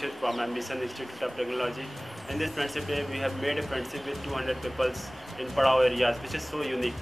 From Ambition Institute of Technology. In this friendship day, we have made a friendship with 200 peoples in Padao areas, which is so unique.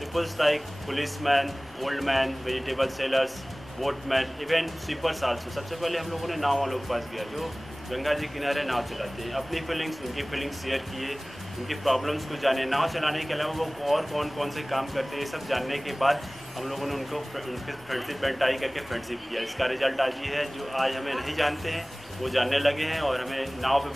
Peoples like policemen, old men, vegetable sellers, boatman even sweepers also सबसे पहले हम लोगों ने नाव वालों के पास गया, जो गंगा जी किनारे नाव चलाते हैं। अपनी फीलिंग्स उनकी फीलिंग्स शेयर किए, उनकी प्रॉब्लम्स को जाने। नाव चलाने के अलावा वो और कौन कौन से काम करते हैं, ये सब जानने के बाद हम लोगों ने उनको उनके फ्रेंडशिप में टाई करके फ्रेंडशिप किया। इसका रिज़ल्ट आज ये है, जो आज हमें नहीं जानते हैं, वो जानने लगे हैं और हमें नाव पर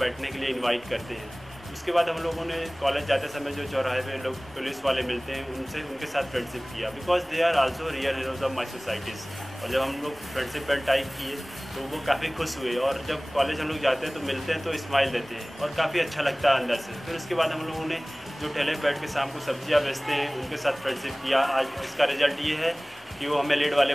बैठने के लिए इन्वाइट करते हैं। उसके बाद हम लोगों ने कॉलेज जाते समय जो चौराहे पे लोग पुलिस वाले मिलते हैं, उनसे, उनके साथ फ्रेंडशिप किया। Because they are also real heroes of my societies और जब हम लोग फ्रेंडशिप पर टाइप किए तो वो काफ़ी खुश हुए और जब कॉलेज हम लोग जाते हैं तो मिलते हैं तो स्माइल देते हैं और काफ़ी अच्छा लगता है अंदर से। फिर उसके बाद हम लोगों ने जो ठेले बैठ के शाम को सब्ज़ियाँ बेचते हैं, उनके साथ फ्रेंडशिप किया। आज इसका रिज़ल्ट ये है कि वो हमें लेट वाले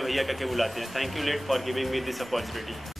भैया करके बुलाते हैं। Thank you lot for giving me this opportunity